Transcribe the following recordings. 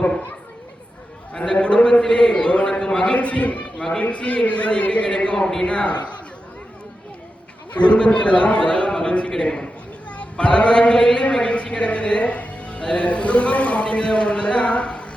குடும்பம் அந்த குடும்பத்திலே ஒருவனுக்கு மகிழ்ச்சி மகிழ்ச்சி என்பது எங்க கிடைக்கும் அப்படின்னா குடும்பத்துல தான் முதல்ல மகிழ்ச்சி கிடைக்கும். பல வகைகளிலே மகிழ்ச்சி கிடைக்குது. அதுல குடும்பம் அப்படிங்கிற ஒண்ணுதான்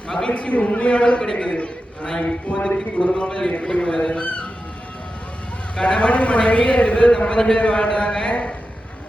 மகிழ்ச்சி உண்மையோட கிடைக்குது. ஆனா இப்போதைக்கு குடும்பங்கள் எப்படி உள்ளது? கணவன் மனைவி ரெண்டு தம்பதிகள் வாழ்றாங்க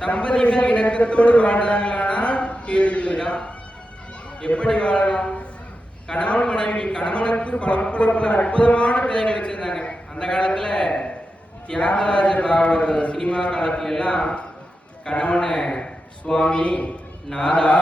தம்பதிகள் இணக்கத்தோடு வாழ்றாங்களான்னா கேள்விதான் எப்படி வாழலாம்? கணவன் மனைவி கணவனுக்கு பல பல அற்புதமான பிள்ளைகள் வச்சிருந்தாங்க. அந்த காலத்துல தியாகராஜ பாகவதர் சினிமா காலத்துல எல்லாம் கணவனை சுவாமி நாதா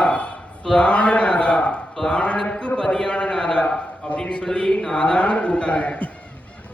பிராணநாதா பிராணனுக்கு பதியான நாதா அப்படின்னு சொல்லி நாதான்னு கூப்பிட்டாங்க.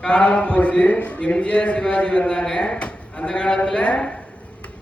காலம் போச்சு. எம்ஜிஆர் சிவாஜி வந்தாங்க. அந்த காலத்துல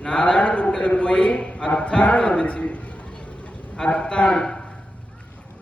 நாதான்னு கூப்பிட்டது போய் அத்தான் வந்துச்சு. அத்தான்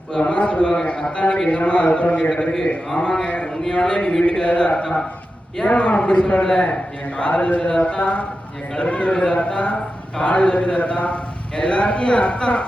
ஒரு அம்மா சொல்லுவாங்க அத்தானுக்கு என்னமா அர்த்தம் கேட்டதுக்கு ஆமாங்க உண்மையாலே நீ வீட்டுக்காரர் அர்த்தம். ஏன் அப்படி சொல்லல? என் காதல் இருக்கிறது அத்தான் என் கழுத்துல இருக்கிறது அத்தான் காலில் இருக்கிறது அத்தான் எல்லாத்தையும் அத்தான்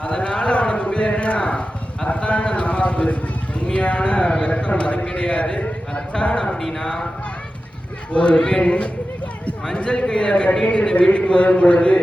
அதனால அவனுக்கு பேர் என்ன அத்தான அந்த அம்மா சொல்லுச்சு உண்மையான விளக்கம் அது கிடையாது. அத்தான் அப்படின்னா ஒரு பெண் மஞ்சள் கையில கட்டிட்டு இந்த வீட்டுக்கு வரும் பொழுது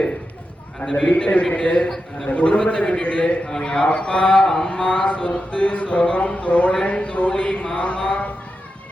அந்த வீட்டை விட்டுட்டு அந்த குடும்பத்தை விட்டுட்டு அவங்க அப்பா அம்மா சொத்து சுரகம் தோழன் தோழி மாமா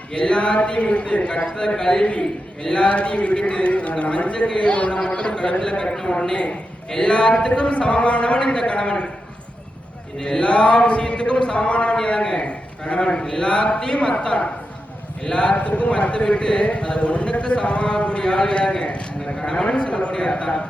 எல்லாத்தையும் விட்டு கற்ற கல்வி எல்லாத்தையும் விட்டுட்டு அந்த மஞ்சள் கயிறு ஒண்ண மட்டும் கழுத்துல கட்டின உடனே எல்லாத்துக்கும் சமமானவன் இந்த கணவன். இது எல்லா விஷயத்துக்கும் சமமானவன் யாருங்க? கணவன். எல்லாத்தையும் அத்தான். எல்லாத்துக்கும் அத்து விட்டு அது ஒண்ணுக்கு சமமாகக்கூடிய ஆள் யாருங்க? அந்த கணவன் சொல்லக்கூடிய அத்தான்.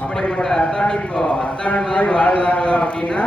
அப்படிப்பட்ட அத்தாணி இப்போ அத்தாணி மாதிரி வாழ்றாங்களா அப்படின்னா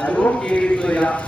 அதுவும் கேள்விக்குறிதான்.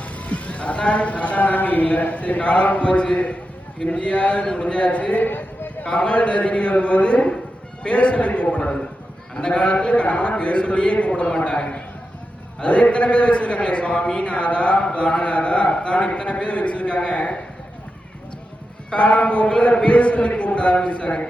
அத்தாணி அத்தானாக இல்லை. சரி காலம் போச்சு. எம்ஜிஆர் முடிஞ்சாச்சு. கமல் ரஜினி போது பேர் சொல்லி அந்த காலத்துல கணவன் பேர் சொல்லியே கூப்பிட மாட்டாங்க. அது எத்தனை பேர் வச்சிருக்காங்க சுவாமி நாதா பிராணநாதா அத்தான் இத்தனை பேர் வச்சிருக்காங்க. காலம் போக்குல பேர் சொல்லி கூப்பிட ஆரம்பிச்சாங்க.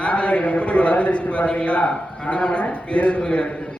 நாகரிகம் எப்படி வளர்ந்துச்சு பாத்தீங்களா? கணவனை பேசுகிறது